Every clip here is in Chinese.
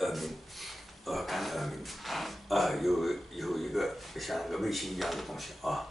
耳鸣，耳干耳鸣，啊，有有一个像个卫星一样的东西啊，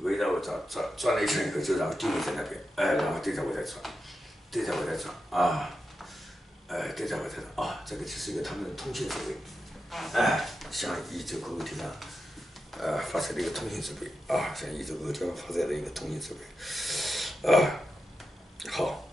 围着我转转转了一圈以后，就然后定在那边，哎，然后对着我在转，对着我在转啊，哎，对着我在转啊，这个就是一个他们的通信设备，哎，像一只狗头上。呃，发射的一个通信设备啊，像一只鹅雕发射的一个通信设备，啊，好，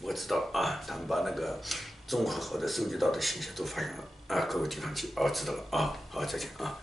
我知道啊，他们把那个综合好的收集到的信息都发现了啊，各个地方去，啊，知道了啊，好，再见啊，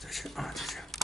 再见啊，再见。